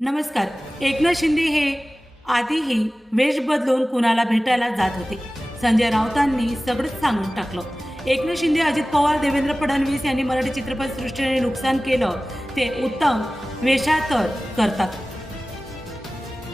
नमस्कार एकनाथ शिंदे हे आधीही वेश बदलून कुणाला भेटायला जात होते. संजय राऊतांनी सगळंच सांगून टाकलं. एकनाथ शिंदे अजित पवार देवेंद्र फडणवीस यांनी मराठी चित्रपटसृष्टीने नुकसान केलं ते उत्तम वेषातर करतात.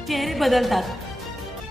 चेहरे बदलतात.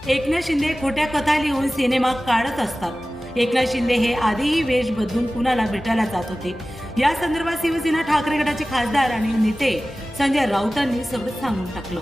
एकनाथ शिंदे खोट्या कथा लिहून सिनेमा काढत असतात. एकनाथ शिंदे हे आधीही वेश बदलून कुणाला भेटायला जात होते? या संदर्भात शिवसेना ठाकरे गटाचे खासदार आणि नेते संजय राऊतांनी सगळं सांगून टाकलं.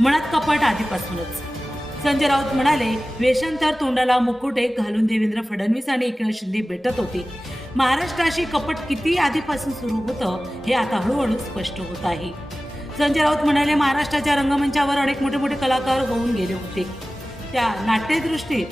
मनात कपट आधीपासूनच. संजय राऊत म्हणाले वेषांतर तोंडाला मुकुटे घालून देवेंद्र फडणवीस आणि एकनाथ शिंदे भेटत होते. महाराष्ट्राशी कपट किती आधीपासून सुरू होतं हे आता हळूहळू स्पष्ट होत आहे. संजय राऊत म्हणाले महाराष्ट्राच्या रंगमंचावर अनेक मोठे मोठे कलाकार होऊन गेले होते. त्या नाट्यदृष्टीत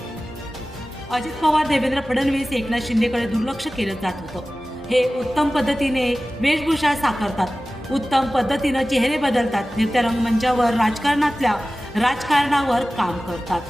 अजित पवार देवेंद्र फडणवीस एकनाथ शिंदेकडे दुर्लक्ष केलं जात होतं. हे उत्तम पद्धतीने वेशभूषा साकारतात. उत्तम पद्धतीनं चेहरे बदलतात. नृत्य रंगमंचावर राजकारणातल्या राजकारणावर काम करतात.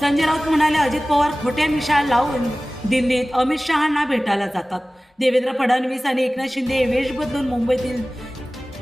संजय राऊत म्हणाले अजित पवार खोट्या मिशा लावून दिल्लीत अमित शहांना भेटायला जातात. देवेंद्र फडणवीस आणि एकनाथ शिंदे वेश बदलून मुंबईतील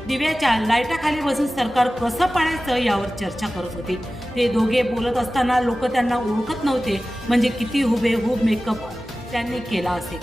दिव्याच्या लाईटाखाली बसून सरकार कसं पाडायचं यावर चर्चा करत होते. ते दोघे बोलत असताना लोक त्यांना ओळखत नव्हते. म्हणजे किती हुबेहूब मेकअप त्यांनी केला असेल.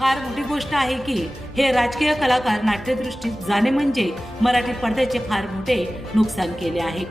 फार मोठी गोष्ट आहे की हे राजकीय कलाकार नाट्यदृष्टीत जाणे म्हणजे मराठी पडद्याचे फार मोठे नुकसान केले आहे.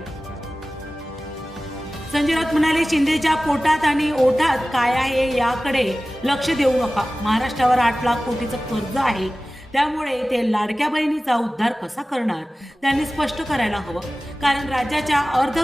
संजय राऊत म्हणाले शिंदेच्या पोटात आणि ओठात काय आहे याकडे लक्ष देऊ नका. महाराष्ट्रावर आठ लाख कोटीचं कर्ज आहे. त्यामुळे ते लाडक्या बहिणीचा उद्धार कसा करणार? त्यांनी स्पष्ट करायला हवं. कारण राज्याच्या अर्ध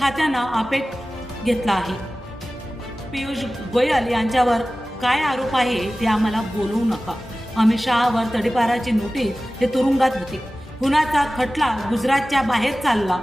खात्यांना आपेट घेतला आहे. पियुष गोयल यांच्यावर काय आरोप आहे ते आम्हाला बोलवू नका. अमित शहावर तडीपाराची नोटीस ते तुरुंगात होती. खुनाचा खटला गुजरातच्या बाहेर चालला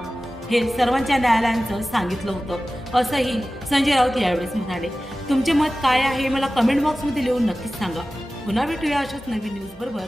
हे सर्वांच्या न्यायालयांचं सांगितलं होतं. असंही संजय राऊत यावेळेस म्हणाले. तुमचे मत काय आहे मला कमेंट बॉक्समध्ये लिहून नक्कीच सांगा. पुन्हा भेटूया अशाच नवीन न्यूज बरोबर.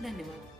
धन्यवाद.